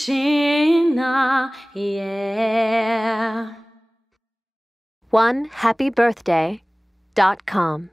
Sheena, yeah. One happy birthday dot com.